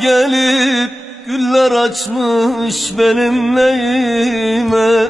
Gelip güller açmış benim neyime?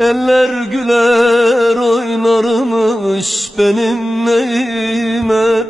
Eller güler oynarmış benim neyime?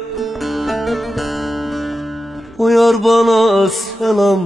O yar bana selam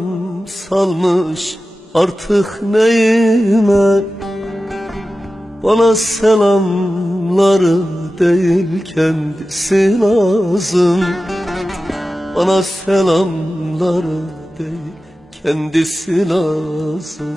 salmış artık neyime? Bana selamları değil kendisi lazım Bana selamları değil kendisi lazım.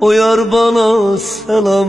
O yar bana selam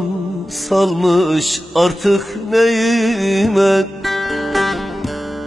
salmış artık neyime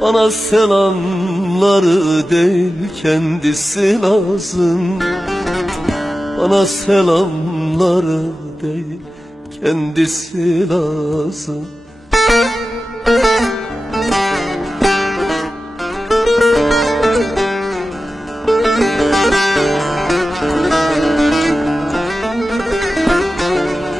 Bana selamları değil kendisi lazım. Bana selamları değil kendisi lazım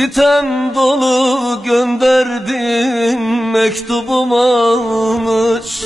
Sitem dolu gönderdim mektubum almış.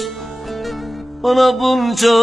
Bana bunca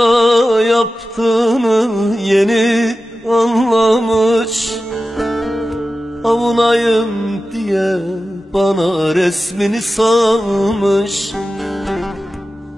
yaptığını yeni anlamış. Avunayım diye bana resmini salmış.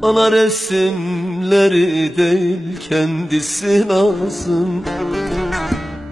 Bana resimleri değil kendisi lazım.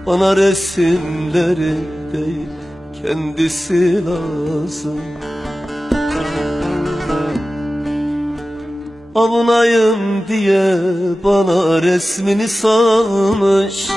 Bana resimleri değil kendisi lazım. Avunayım diye bana resmini salmış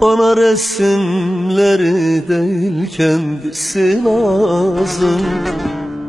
Bana resimleri değil kendisi lazım.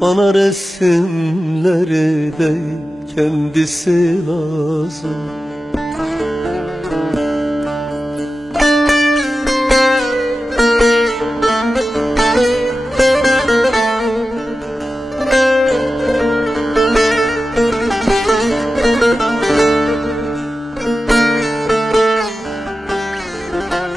Bana resimleri değil kendisi lazım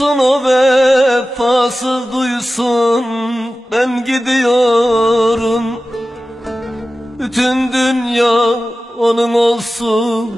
Duysun o vefasız duysun. Ben gidiyorum. Bütün dünya onun olsun.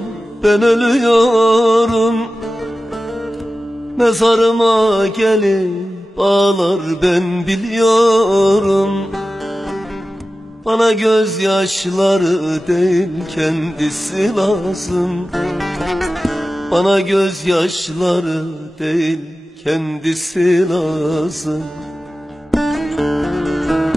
Ben ölüyorum. Mezarıma gelip ağlar ben biliyorum. Bana gözyaşları değil kendisi lazım. Bana gözyaşları değil kendisi lazım.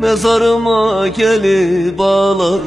Mezarıma gelip ağlar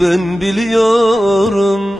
ben biliyorum.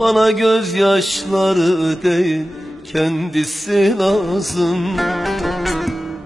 Bana gözyaşları değil kendisi lazım.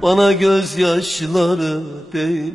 Bana gözyaşları değil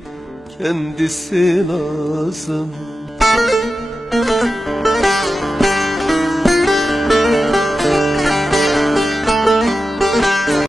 kendisi lazım